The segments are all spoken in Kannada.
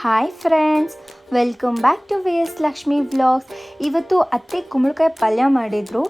Hi friends welcome back to V S Lakshmi vlogs ಇವತ್ತು ಅತ್ತೆ ಕುಂಬಳಕಾಯಿ ಪಲ್ಯ ಮಾಡಿದರು.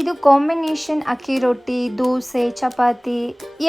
ಇದು ಕಾಂಬಿನೇಷನ್ ಅಕ್ಕಿ ರೊಟ್ಟಿ, ದೋಸೆ, ಚಪಾತಿ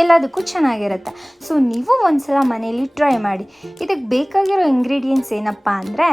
ಎಲ್ಲದಕ್ಕೂ ಚೆನ್ನಾಗಿರುತ್ತೆ. ಸೊ ನೀವು ಒಂದ್ಸಲ ಮನೇಲಿ ಟ್ರೈ ಮಾಡಿ. ಇದಕ್ಕೆ ಬೇಕಾಗಿರೋ ಇಂಗ್ರೀಡಿಯೆಂಟ್ಸ್ ಏನಪ್ಪ ಅಂದರೆ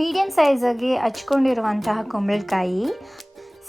ಮೀಡಿಯಮ್ ಸೈಜಾಗಿ ಹಚ್ಕೊಂಡಿರುವಂತಹ ಕುಂಬಳಕಾಯಿ,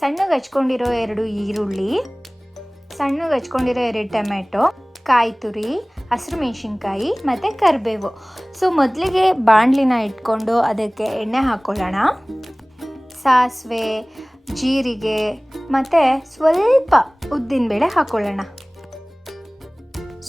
ಸಣ್ಣಗೆ ಹಚ್ಕೊಂಡಿರೋ ಎರಡು ಈರುಳ್ಳಿ, ಸಣ್ಣಗೆ ಹಚ್ಕೊಂಡಿರೋ ಎರಡು ಟೊಮೆಟೊ ಕಾಯಿ ತುರಿ ಹಸಿರು ಮೆಣಸಿನ್ಕಾಯಿ ಮತ್ತು ಕರಿಬೇವು. ಸೊ ಮೊದಲಿಗೆ ಬಾಣಲಿನ ಇಟ್ಕೊಂಡು ಅದಕ್ಕೆ ಎಣ್ಣೆ ಹಾಕ್ಕೊಳ್ಳೋಣ ಸಾಸಿವೆ, ಜೀರಿಗೆ ಮತ್ತು ಸ್ವಲ್ಪ ಉದ್ದಿನಬೇಳೆ ಹಾಕ್ಕೊಳ್ಳೋಣ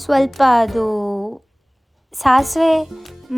ಸ್ವಲ್ಪ ಅದು ಸಾಸಿವೆ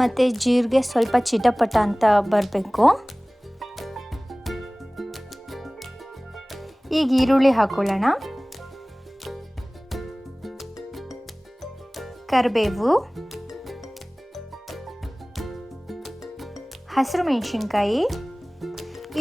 ಮತ್ತು ಜೀರಿಗೆ ಸ್ವಲ್ಪ ಚಿಟಪಟ ಅಂತ ಬರಬೇಕು. ಈಗ ಈರುಳ್ಳಿ ಹಾಕ್ಕೊಳ್ಳೋಣ ಕರಿಬೇವು ಹಸಿರು ಮೆಣಸಿನ್ಕಾಯಿ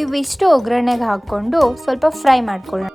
ಇವಿಷ್ಟು ಒಗ್ಗರಣೆಗೆ ಹಾಕ್ಕೊಂಡು ಸ್ವಲ್ಪ ಫ್ರೈ ಮಾಡ್ಕೊಳ್ಳೋಣ.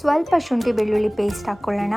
ಸ್ವಲ್ಪ ಶುಂಠಿ ಬೆಳ್ಳುಳ್ಳಿ ಪೇಸ್ಟ್ ಹಾಕ್ಕೊಳ್ಳೋಣ.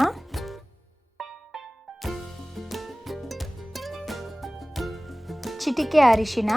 ಚಿಟಿಕೆ ಅರಿಶಿನ,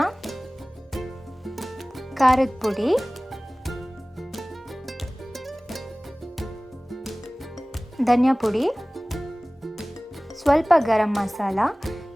ಖಾರದ ಪುಡಿ. ಧನಿಯಾ ಪುಡಿ ಸ್ವಲ್ಪ ಗರಂ ಮಸಾಲ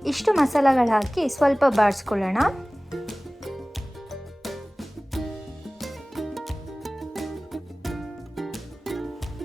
ಇಷ್ಟು ಮಸಾಲಗಳು ಹಾಕಿ ಸ್ವಲ್ಪ ಬಾಡಿಸ್ಕೊಳ್ಳೋಣ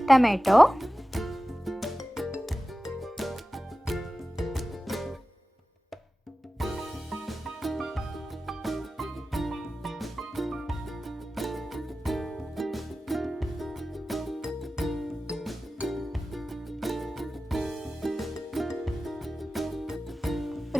ಟೊಮೆಟೊ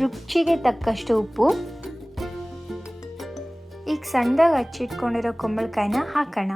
ರುಚಿಗೆ ತಕ್ಕಷ್ಟು ಉಪ್ಪು. ಈಗ ಸಣ್ಣದಾಗಿ ಹಚ್ಚಿಟ್ಕೊಂಡಿರೋ ಕುಂಬಳಕಾಯಿನ ಹಾಕೋಣ.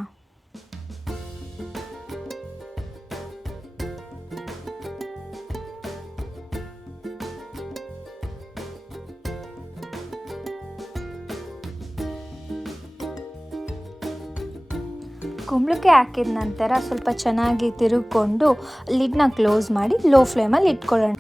ಕುಂಬಳಕಾಯಿ ಹಾಕಿದ ನಂತರ ಸ್ವಲ್ಪ ಚೆನ್ನಾಗಿ ತಿರುಗಿಕೊಂಡು, ಲಿಡ್ನ ಕ್ಲೋಸ್ ಮಾಡಿ, ಲೋ ಫ್ಲೇಮಲ್ಲಿ ಇಟ್ಕೊಳ್ಳೋಣ.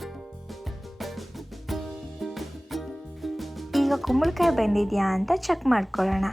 ಈಗ ಕುಂಬಳಕಾಯಿ ಬೆಂದಿದೆಯಾ ಅಂತ ಚೆಕ್ ಮಾಡ್ಕೊಳ್ಳೋಣ.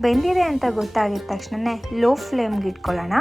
ಬೆಂದಿದೆ ಅಂತ ಗೊತ್ತಾಗಿದ ತಕ್ಷಣನೇ ಲೋ ಫ್ಲೇಮ್ಗೆ ಇಟ್ಕೊಳ್ಳೋಣ.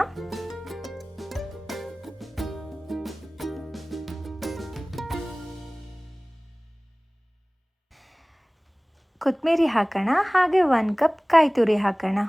ಕೊತ್ತಂಬರಿ ಹಾಕೋಣ, ಹಾಗೆ ಒಂದು ಕಪ್ ಕಾಯಿ ತುರಿ ಹಾಕೋಣ.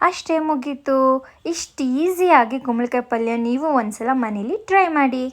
ಅಷ್ಟೇ ಮುಗೀತು. ಇಷ್ಟು ಈಸಿಯಾಗಿ ಕುಂಬಳಕಾಯಿ ಪಲ್ಯ ನೀವು ಒಂದ್ಸಲ ಮನೇಲಿ ಟ್ರೈ ಮಾಡಿ.